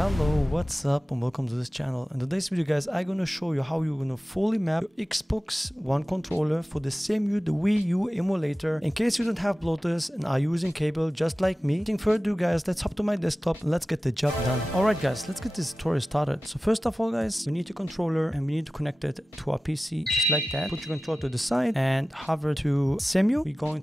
Hello, what's up and welcome to this channel. In today's video guys, I'm gonna show you how you're gonna fully map your Xbox One controller for the Cemu, the Wii U emulator. In case you don't have Bluetooth and are using cable just like me. Without further ado guys, let's hop to my desktop and let's get the job done. Alright guys, let's get this tutorial started. So first of all guys, we need your controller and we need to connect it to our PC just like that. Put your controller to the side and hover to Cemu. We're going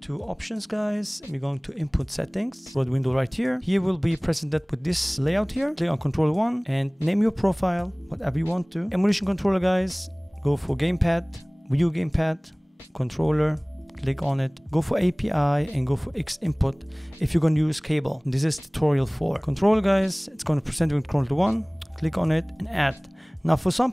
to options guys. We're going to input settings. Broad window right here. Here will be presented with this layout here. Click on controller one and name your profile, whatever you want to. Emulation controller guys, go for gamepad, U gamepad, controller, click on it, go for API and go for X input if you're going to use cable. This is tutorial 4. Controller guys, it's going to present with control 1, click on it and add. Now for some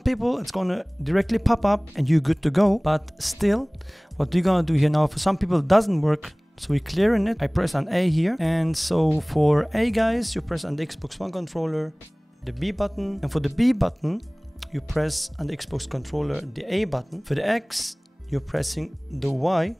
people it's going to directly pop up and you're good to go, but still what we're going to do here now for some people doesn't work so we clear in it. I press on A here. And so for A guys, you press on the Xbox One controller, the B button. And for the B button, you press on the Xbox controller, the A button. For the X, you're pressing the Y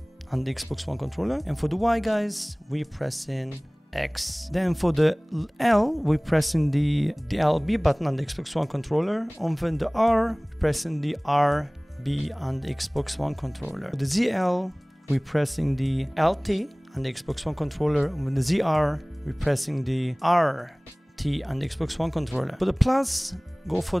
on the Xbox One controller. And for the Y guys, we press in X. Then for the L, we pressing the, the LB button on the Xbox One controller. On for the R, pressing the RB on the Xbox One controller. For the ZL, we're pressing the LT on the Xbox One controller. With the ZR, we're pressing the RT on the Xbox One controller. For the plus, go for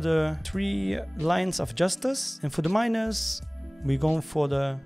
the three lines of justice. And for the minus, we're going for the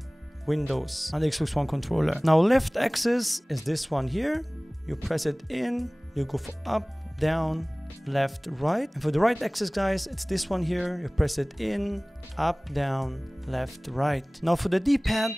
Windows on the Xbox One controller. Now left axis is this one here. You press it in, you go for up, down, left, right. And for the right axis, guys, it's this one here. You press it in, up, down, left, right. Now for the D-pad,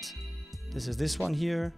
this is this one here.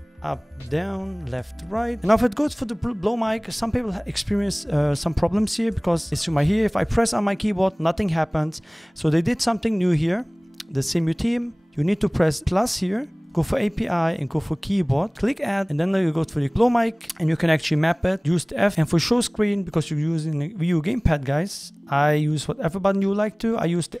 Up down left right. And now if it goes for the blow mic some people experience uh, some problems here because it's my here if i press on my keyboard nothing happens. So they did something new here. The Cemu team. You need to press plus here go for API and go for keyboard, click add, and then you go for the blow mic and you can actually map it, use the F. And for show screen, because you're using the Wii U gamepad, guys, I use whatever button you like to. I use the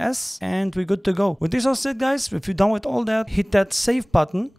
S and we're good to go. With this all said, guys, if you're done with all that, hit that save button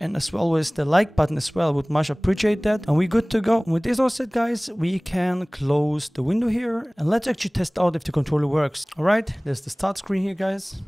and as well always the like button as well would much appreciate that and we're good to go with this all said guys we can close the window here and let's actually test out if the controller works all right there's the start screen here guys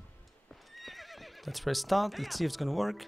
let's press start. Let's see if it's gonna work.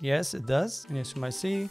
Yes it does. And as you might see.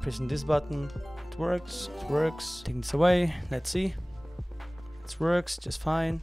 Pressing this button. It works. It works. Taking this away. Let's see. It works just fine.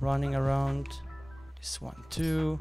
Running around. This one too.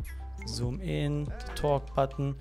Zoom in. The talk button.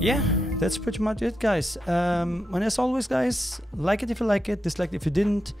Yeah that's pretty much it guys. Um, and as always guys like it if you like it dislike it if you didn't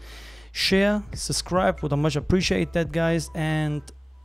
share subscribe would much appreciate that guys. And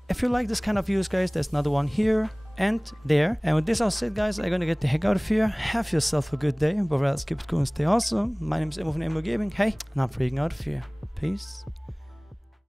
if you like this kind of views guys there's another one here and there. And with this all said guys i'm gonna get the heck out of here. Have yourself a good day. But else keep it cool and stay awesome. My name is Emu from Emu Gaming. Hey and I'm freaking out of here. Peace